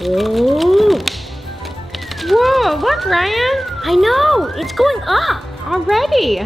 Whoa. Whoa, look, Ryan. I know, it's going up. Already.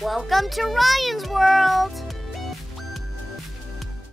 Welcome to Ryan's World.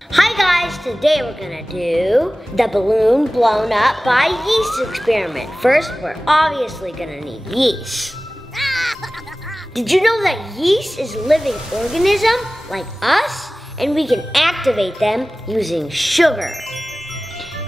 Hi guys, today we're gonna do the balloon blown up by yeast experiment. First, we're obviously gonna need yeast. Did you know that yeast is a living organism like us? And we can activate them using sugar.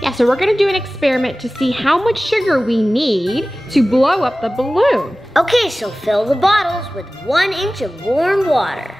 Yeah, so we're gonna do an experiment to see how much sugar we need to blow up the balloon. Okay, so fill the bottles with one inch of warm water.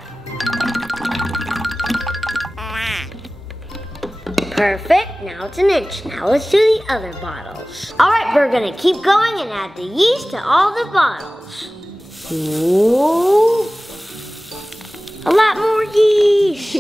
Perfect, now it's an inch. Now let's do the other bottles. All right, we're gonna keep going and add the yeast to all the bottles. Ooh, a lot more yeast.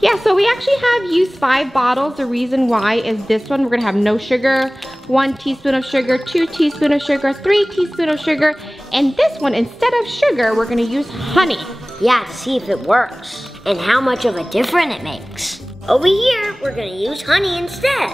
Yeah, so we actually have used five bottles. The reason why is this one, we're gonna have no sugar, one teaspoon of sugar, two teaspoon of sugar, three teaspoon of sugar, and this one, instead of sugar, we're gonna use honey. Yeah, to see if it works and how much of a difference it makes. Over here, we're gonna use honey instead.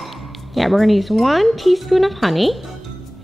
Yeah, we're gonna use one teaspoon of honey.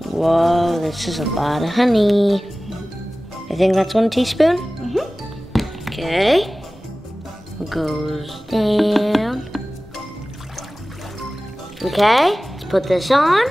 Whoa, this is a lot of honey. I think that's one teaspoon. Mm hmm Okay. Goes down. Okay, let's put this on.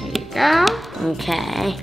There you go. Okay.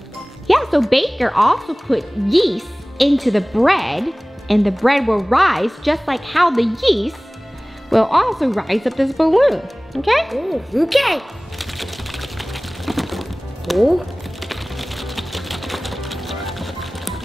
Yeah, so Baker also put yeast into the bread and the bread will rise just like how the yeast will also rise up this balloon, okay? Ooh, okay. Ooh.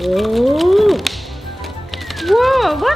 Ooh.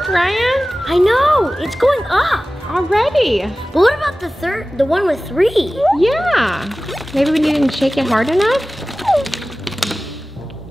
Whoa, look Ryan, I know, it's going up. already. But what about the third, the one with three? Yeah, maybe we didn't shake it hard enough?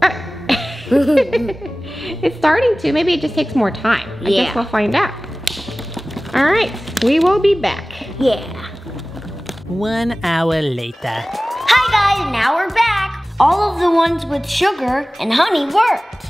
Uh, it's starting to, maybe it just takes more time. I Yeah. guess we'll find out. All right, we will be back. Yeah. One hour later. Hi guys, now we're back. All of the ones with sugar and honey worked.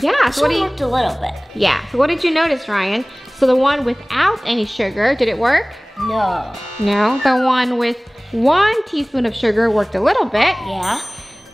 Yeah, so what do you, worked a little bit. yeah, so what did you notice, Ryan? So the one without any sugar, did it work? No. No. The one with one teaspoon of sugar worked a little bit. Yeah.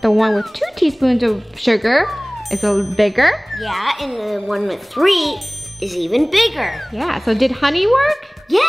The one with two teaspoons of sugar is a little bigger. Yeah, and the one with three is even bigger. Yeah, so did honey work? Yeah.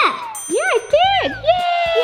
Yeah, it did.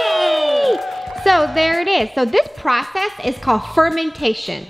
Yay! So there it is. So this process is called fermentation.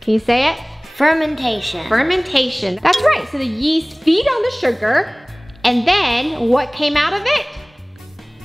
Can you say it? Fermentation. Fermentation. That's right. So the yeast feed on the sugar, and then what came out of it?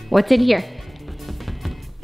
What's in here?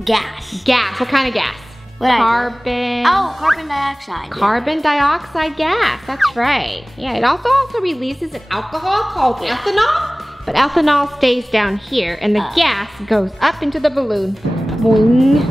Gas. Gas. What kind of gas? What? Carbon. Oh, carbon dioxide. Carbon dioxide gas, that's right. Yeah, it also also releases an alcohol called ethanol, but ethanol stays down here and the Uh. gas goes up into the balloon. Boing.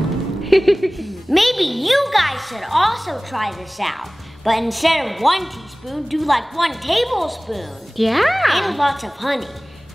Maybe you guys should also try this out. But instead of one teaspoon, do like one tablespoon. Yeah. And lots of honey.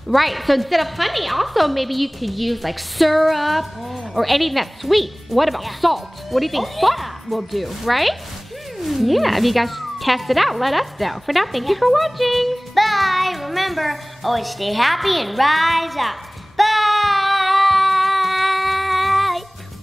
Right, so instead of honey, also maybe you could use like syrup oh. or anything that's sweet. What about Yeah. salt? What do you think Oh, salt yeah. will do, right? Hmm. Yeah, if you guys test it out, let us know. For now, thank you for watching. Bye. Remember, always stay happy and rise up.